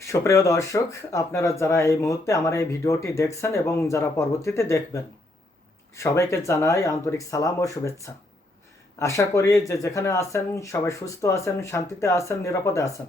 সুপ্রিয় দর্শক, আপনারা যারা এই মুহূর্তে আমার এই ভিডিওটি দেখছেন এবং যারা পরবর্তীতে দেখবেন, সবাইকে জানাই আন্তরিক সালাম ও শুভেচ্ছা। আশা করি যে যেখানে আছেন, সবাই সুস্থ আছেন, শান্তিতে আছেন, নিরাপদে আছেন।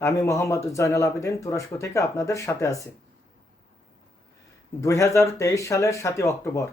আমি মোহাম্মদ জয়নাল আবেদিন, তুরস্ক থেকে আপনাদের সাথে আছি। দুই হাজার তেইশ সালের সাতই অক্টোবর,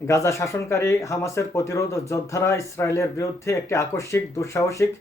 গাজা শাসনকারী হামাসের প্রতিরোধ যোদ্ধারা ইসরায়েলের বিরুদ্ধে একটি আকস্মিক, দুঃসাহসিক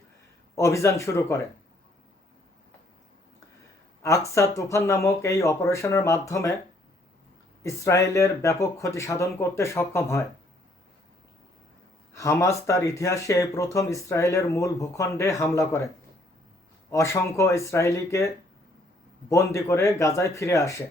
অভিযান শুরু করে। আকসা তুফান নামক এই অপারেশনের মাধ্যমে ইসরায়েলের ব্যাপক ক্ষতি সাধন করতে সক্ষম হয়। হামাস তার ইতিহাসে এই প্রথম ইসরায়েলের মূল ভূখণ্ডে হামলা করে। অসংখ্য ইসরায়েলিকে বন্দি করে গাজায় ফিরে আসে।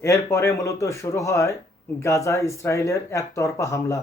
এরপরে মূলত শুরু হয় গাজা ইসরায়েলের একতরফা হামলা।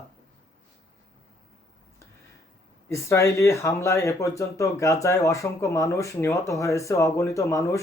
ইসরায়েলি হামলায় এ পর্যন্ত গাজায় অসংখ্য মানুষ নিহত হয়েছে, অগণিত মানুষ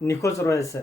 নিখোঁজ রয়েছে।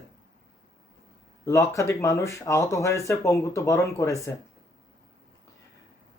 লক্ষাধিক মানুষ আহত হয়েছে, পঙ্গুত্ব বরণ করেছে।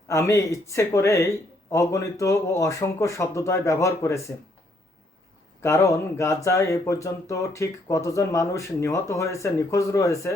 আমি ইচ্ছে করেই অগণিত ও অসংখ্য শব্দদ্বয় ব্যবহার করেছি। কারণ গাজায় এ পর্যন্ত ঠিক কতজন মানুষ নিহত হয়েছে, নিখোঁজ রয়েছে,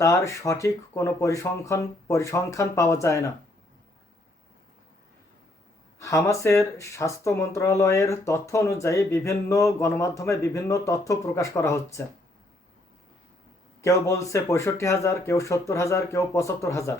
তার সঠিক কোনো পরিসংখ্যান পরিসংখ্যান পাওয়া যায় না। হামাসের স্বাস্থ্য মন্ত্রণালয়ের তথ্য অনুযায়ী বিভিন্ন গণমাধ্যমে বিভিন্ন তথ্য প্রকাশ করা হচ্ছে। কেউ বলছে পঁয়ষট্টি হাজার, কেউ সত্তর হাজার, কেউ পঁচাত্তর হাজার।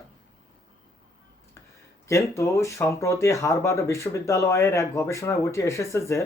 কিন্তু সম্প্রতি হারবার্ড বিশ্ববিদ্যালয়ের এক গবেষণায় উঠে এসেছে যে,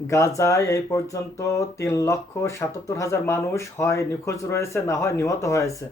গাজায় এই পর্যন্ত তিন লক্ষ সাতাত্তর হাজার মানুষ হয় নিখোঁজ রয়েছে, না হয় নিহত হয়েছে।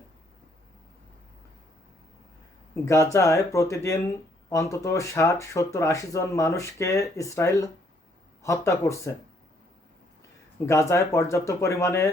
গাজায় প্রতিদিন অন্তত ষাট, সত্তর, আশি জন মানুষকে ইসরায়েল হত্যা করছে। গাজায় পর্যাপ্ত পরিমাণে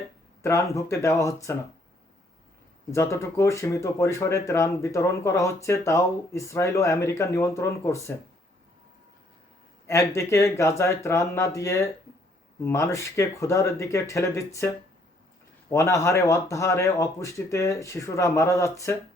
ত্রাণ ঢুকতে দেওয়া হচ্ছে না। যতটুকু সীমিত পরিসরে ত্রাণ বিতরণ করা হচ্ছে, তাও ইসরায়েল ও আমেরিকা নিয়ন্ত্রণ করছে। একদিকে গাজায় ত্রাণ না দিয়ে মানুষকে ক্ষুধার দিকে ঠেলে দিচ্ছে। অনাহারে, অধ্যাহারে অপুষ্টিতে শিশুরা মারা যাচ্ছে।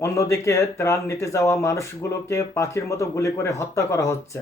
অন্যদিকে ত্রাণ নিতে যাওয়া মানুষগুলোকে পাখির মতো গুলি করে হত্যা করা হচ্ছে।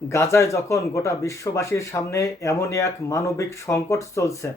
গাজায় যখন গোটা বিশ্ববাসীর সামনে এমনই এক মানবিক সংকট চলছে,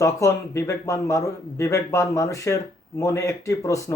তখন বিবেকবান মানুষ বিবেকবান মানুষের মনে একটি প্রশ্ন,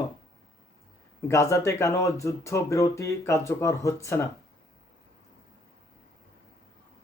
গাজাতে কেন যুদ্ধবিরতি কার্যকর হচ্ছে না?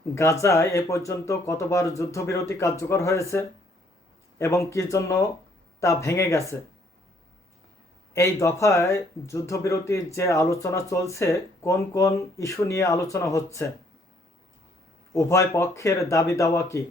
গাজায় এ পর্যন্ত কতবার যুদ্ধবিরতি কার্যকর হয়েছে? এবং কি জন্য তা ভেঙে গেছে? এই দফায় যুদ্ধবিরতির যে আলোচনা চলছে, কোন কোন ইস্যু নিয়ে আলোচনা হচ্ছে? উভয় পক্ষের দাবি দাওয়া কি?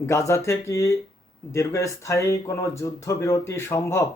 গাজাতে কি দীর্ঘস্থায়ী কোনো যুদ্ধবিরতি সম্ভব?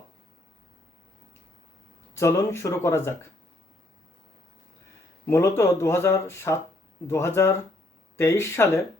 চলুন শুরু করা যাক। মূলত দু হাজার সাত দু সালে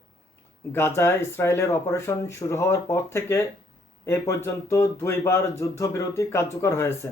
গাজায় ইসরায়েলের অপারেশন শুরু হওয়ার পর থেকে এ পর্যন্ত দুইবার যুদ্ধবিরতি কার্যকর হয়েছে।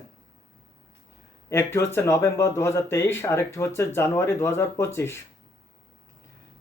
একটি হচ্ছে নভেম্বর দু হাজার আর একটি হচ্ছে জানুয়ারি দু হাজার পঁচিশ।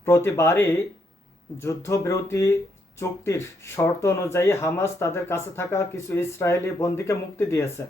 প্রতিবারই যুদ্ধবিরতি চুক্তির শর্ত অনুযায়ী হামাস তাদের কাছে থাকা কিছু ইসরায়েলি বন্দীকে মুক্তি দিয়েছে।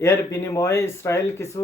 এর বিনিময়ে ইসরায়েল কিছু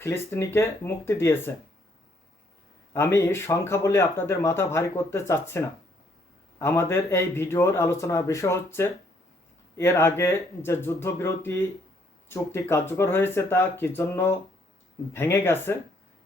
ফিলিস্তিনিকে মুক্তি দিয়েছে। আমি সংখ্যা বলে আপনাদের মাথা ভারী করতে চাচ্ছি না। আমাদের এই ভিডিওর আলোচনার বিষয় হচ্ছে, এর আগে যে যুদ্ধবিরতি চুক্তি কার্যকর হয়েছে তা কি জন্য ভেঙে গেছে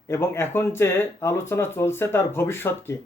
এবং এখন যে আলোচনা চলছে তার ভবিষ্যৎ কি?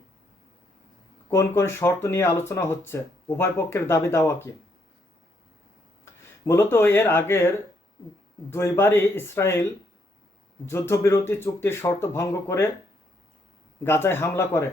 কোন কোন শর্ত নিয়ে আলোচনা হচ্ছে? উভয় পক্ষের দাবি দাওয়া কি? মূলত এর আগের দুইবারই ইসরায়েল যুদ্ধবিরতি চুক্তির শর্ত ভঙ্গ করে গাজায় হামলা করে।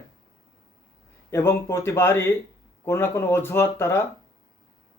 এবং প্রতিবারই কোনো না কোনো অজুহাত তারা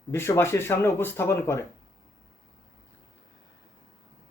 বিশ্ববাসীর সামনে উপস্থাপন করে।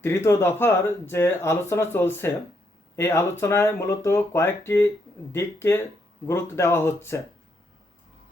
তৃতীয় দফার যে আলোচনা চলছে, এই আলোচনায় মূলত কয়েকটি দিককে গুরুত্ব দেওয়া হচ্ছে।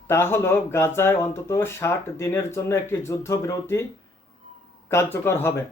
তা হলো গাজায় অন্তত ষাট দিনের জন্য একটি যুদ্ধবিরতি কার্যকর হবে।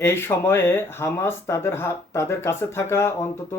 এই সময়ে হামাস তাদের হাত, তাদের কাছে থাকা অন্তত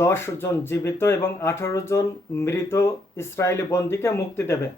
দশ জন জীবিত এবং আঠারো জন মৃত ইসরায়েলি বন্দীকে মুক্তি দেবে।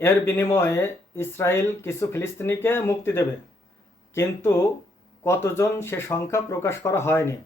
এর বিনিময়ে ইসরায়েল কিছু ফিলিস্তিনিকে মুক্তি দেবে, কিন্তু কতজন সে সংখ্যা প্রকাশ করা হয়নি।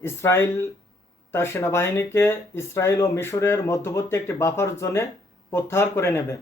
ইসরায়েল তার সেনাবাহিনীকে ইসরায়েল ও মিশরের মধ্যবর্তী একটি বাফার জোনে প্রত্যাহার করে নেবে।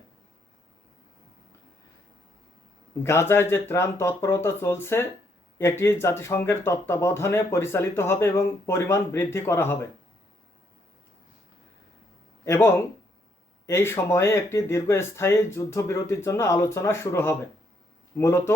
গাজায় যে ত্রাণ তৎপরতা চলছে, এটি জাতিসংঘের তত্ত্বাবধানে পরিচালিত হবে এবং পরিমাণ বৃদ্ধি করা হবে। এবং এই সময়ে একটি দীর্ঘস্থায়ী যুদ্ধবিরতির জন্য আলোচনা শুরু হবে। মূলত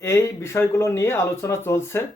এই বিষয়গুলো নিয়ে আলোচনা চলছে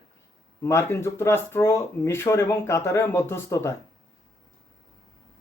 মার্কিন যুক্তরাষ্ট্র, মিশর এবং কাতারের মধ্যস্থতায়।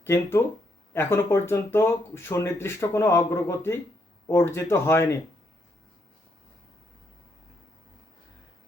কিন্তু এখনও পর্যন্ত সুনির্দিষ্ট কোনো অগ্রগতি অর্জিত হয়নি।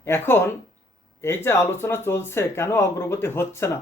এখন এই যে আলোচনা চলছে, কেন অগ্রগতি হচ্ছে না?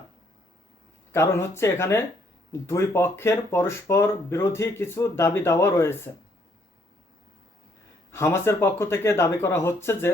কারণ হচ্ছে এখানে দুই পক্ষের পরস্পর বিরোধী কিছু দাবি দাওয়া রয়েছে। হামাসের পক্ষ থেকে দাবি করা হচ্ছে যে,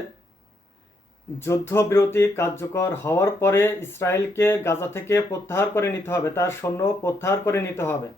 যুদ্ধবিরতি কার্যকর হওয়ার পরে ইসরায়েলকে গাজা থেকে প্রত্যাহার করে নিতে হবে, তার সৈন্য প্রত্যাহার করে নিতে হবে।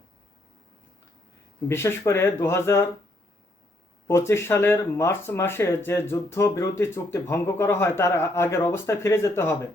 বিশেষ করে দু হাজার পঁচিশ সালের মার্চ মাসে যে যুদ্ধ যুদ্ধবিরতি চুক্তি ভঙ্গ করা হয়, তার আগের অবস্থায় ফিরে যেতে হবে।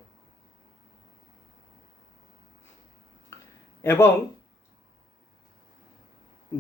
এবং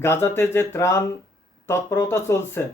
গাজাতে যে ত্রাণ তৎপরতা চলছে,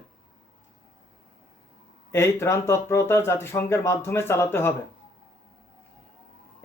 এই ত্রাণ তৎপরতা জাতিসংঘের মাধ্যমে চালাতে হবে।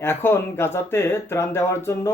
এখন গাজাতে ত্রাণ দেওয়ার জন্য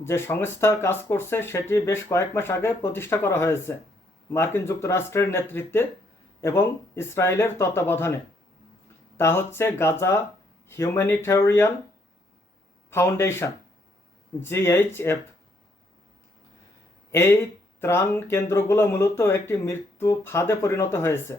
যে সংস্থা কাজ করছে, সেটি বেশ কয়েক মাস আগে প্রতিষ্ঠা করা হয়েছে। মার্কিন যুক্তরাষ্ট্রের নেতৃত্বে এবং ইসরায়েলের তত্ত্বাবধানে। তা হচ্ছে গাজা হিউম্যানিটেরিয়ান ফাউন্ডেশন জিএইচএফ এই ত্রাণ কেন্দ্রগুলো মূলত একটি মৃত্যু ফাঁদে পরিণত হয়েছে।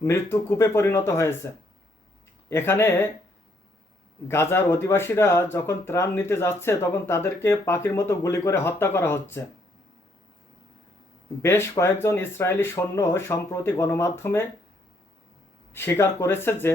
মৃত্যু কূপে পরিণত হয়েছে। এখানে গাজার অধিবাসীরা যখন ত্রাণ নিতে যাচ্ছে, তখন তাদেরকে পাখির মতো গুলি করে হত্যা করা হচ্ছে। বেশ কয়েকজন ইসরায়েলি সৈন্য সম্প্রতি গণমাধ্যমে স্বীকার করেছে যে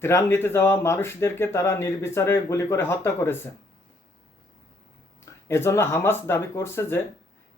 ত্রাণ নিতে যাওয়া মানুষদেরকে তারা নির্বিচারে গুলি করে হত্যা করেছে। এজন্য হামাস দাবি করছে যে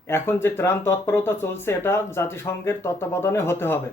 এখন যে ত্রাণ তৎপরতা চলছে, এটা জাতিসংঘের তত্ত্বাবধানে হতে হবে।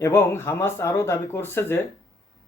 এবং হামাস আরও দাবি করছে যে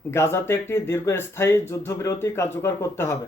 গাজাতে একটি দীর্ঘস্থায়ী যুদ্ধবিরতি কার্যকর করতে হবে।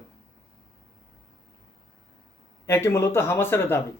এটি মূলত হামাসের দাবি।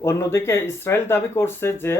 অন্যদিকে ইসরায়েল দাবি করছে যে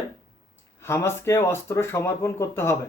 হামাসকে অস্ত্র সমর্পণ করতে হবে।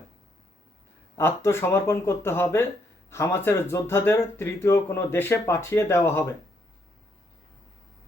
আত্মসমর্পণ করতে হবে। হামাসের যোদ্ধাদের তৃতীয় কোনো দেশে পাঠিয়ে দেওয়া হবে।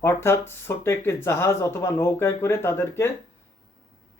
অর্থাৎ ছোট্ট একটি জাহাজ অথবা নৌকায় করে তাদেরকে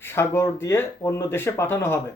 সাগর দিয়ে অন্য দেশে পাঠানো হবে,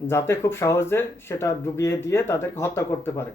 যাতে খুব সহজে সেটা ডুবিয়ে দিয়ে তাদেরকে হত্যা করতে পারে।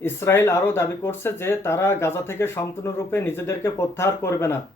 ইসরায়েল আরও দাবি করছে যে তারা গাজা থেকে সম্পূর্ণরূপে নিজেদেরকে প্রত্যাহার করবে না।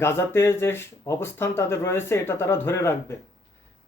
গাজাতে যে অবস্থান তাদের রয়েছে, এটা তারা ধরে রাখবে।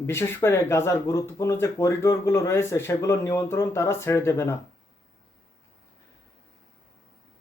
বিশেষ করে গাজার গুরুত্বপূর্ণ যে করিডোরগুলো রয়েছে, সেগুলোর নিয়ন্ত্রণ তারা ছেড়ে দেবে না।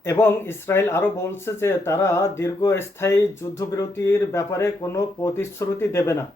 এবং ইসরায়েল আরও বলছে যে তারা দীর্ঘস্থায়ী যুদ্ধবিরতির ব্যাপারে কোনো প্রতিশ্রুতি দেবে না।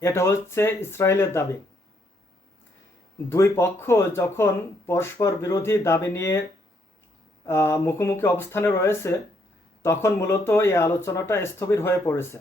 এটা হচ্ছে ইসরায়েলের দাবি। দুই পক্ষ যখন পরস্পর বিরোধী দাবি নিয়ে মুখোমুখি অবস্থানে রয়েছে, তখন মূলত এই আলোচনাটা স্থবির হয়ে পড়েছে।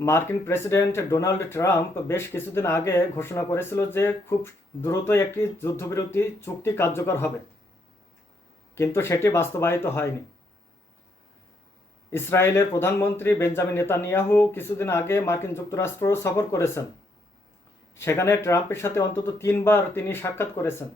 মার্কিন প্রেসিডেন্ট ডোনাল্ড ট্রাম্প বেশ কিছুদিন আগে ঘোষণা করেছিল যে খুব দ্রুতই একটি যুদ্ধবিরতি চুক্তি কার্যকর হবে। কিন্তু সেটি বাস্তবায়িত হয়নি। ইসরায়েলের প্রধানমন্ত্রী বেঞ্জামিন নেতানিয়াহু কিছুদিন আগে মার্কিন যুক্তরাষ্ট্র সফর করেছেন। সেখানে ট্রাম্পের সাথে অন্তত তিনবার তিনি সাক্ষাৎ করেছেন।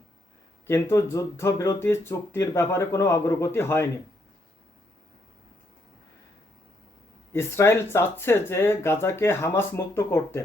কিন্তু যুদ্ধবিরতি চুক্তির ব্যাপারে কোনো অগ্রগতি হয়নি। ইসরায়েল চাচ্ছে যে গাজাকে হামাস মুক্ত করতে,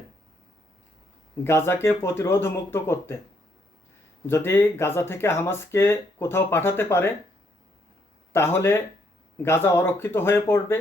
গাজাকে প্রতিরোধ মুক্ত করতে। যদি গাজা থেকে হামাসকে কোথাও পাঠাতে পারে, তাহলে গাজা অরক্ষিত হয়ে পড়বে।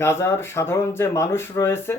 গাজার সাধারণ যে মানুষ রয়েছে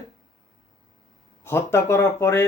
হত্যা করার পরে,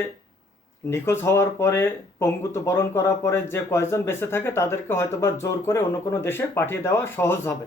নিখোঁজ হওয়ার পরে, পঙ্গুত্ব বরণ করার পরে যে কয়জন বেঁচে থাকে, তাদেরকে হয়তোবা জোর করে অন্য কোনো দেশে পাঠিয়ে দেওয়া সহজ হবে।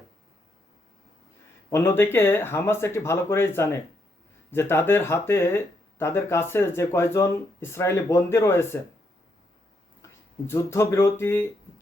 অন্যদিকে হামাস একটি ভালো করেই জানে যে তাদের হাতে, তাদের কাছে যে কয়জন ইসরায়েলি বন্দী রয়েছে, যুদ্ধবিরতি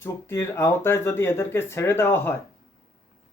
চুক্তির আওতায় যদি এদেরকে ছেড়ে দেওয়া হয়,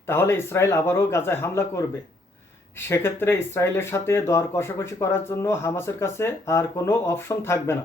তাহলে ইসরায়েল আবারও গাজায় হামলা করবে। সেক্ষেত্রে ইসরায়েলের সাথে দর কষাকষি করার জন্য হামাসের কাছে আর কোনো অপশন থাকবে না।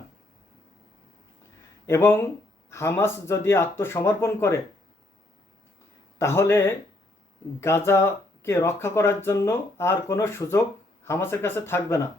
এবং হামাস যদি আত্মসমর্পণ করে, তাহলে গাজাকে রক্ষা করার জন্য আর কোনো সুযোগ হামাসের কাছে থাকবে না।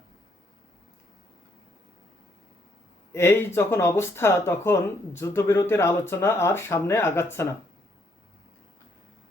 এই যখন অবস্থা, তখন যুদ্ধবিরতির আলোচনা আর সামনে আগাচ্ছে না।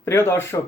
প্রিয় দর্শক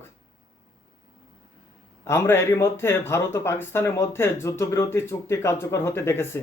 আমরা এরই মধ্যে ভারত ও পাকিস্তানের মধ্যে যুদ্ধবিরতি চুক্তি কার্যকর হতে দেখেছি।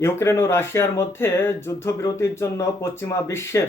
ইউক্রেন ও রাশিয়ার মধ্যে যুদ্ধবিরতির জন্য পশ্চিমা বিশ্বের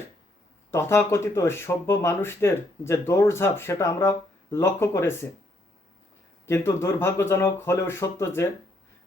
তথাকথিত সভ্য মানুষদের যে দৌড়ঝাঁপ, সেটা আমরা লক্ষ্য করেছি। কিন্তু দুর্ভাগ্যজনক হলেও সত্য যে,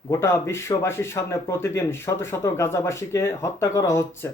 গোটা বিশ্ববাসীর সামনে প্রতিদিন শত শত গাজাবাসীকে হত্যা করা হচ্ছে।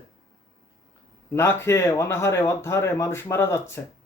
না খেয়ে, অনাহারে, অধ্যাহারে মানুষ মারা যাচ্ছে।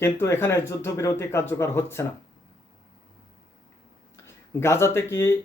কিন্তু এখানে যুদ্ধবিরতি কার্যকর হচ্ছে না। গাজাতে কি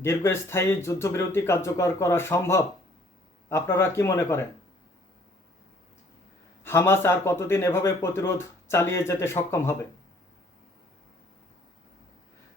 দীর্ঘস্থায়ী যুদ্ধবিরতি কার্যকর করা সম্ভব? আপনারা কি মনে করেন? হামাস আর কতদিন এভাবে প্রতিরোধ চালিয়ে যেতে সক্ষম হবে?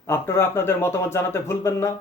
আপনারা আপনাদের মতামত জানাতে ভুলবেন না।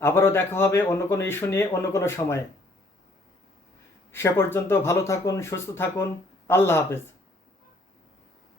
আবারও দেখা হবে অন্য কোনো ইস্যু নিয়ে অন্য কোনো সময়ে। সে পর্যন্ত ভালো থাকুন, সুস্থ থাকুন। আল্লাহ হাফেজ।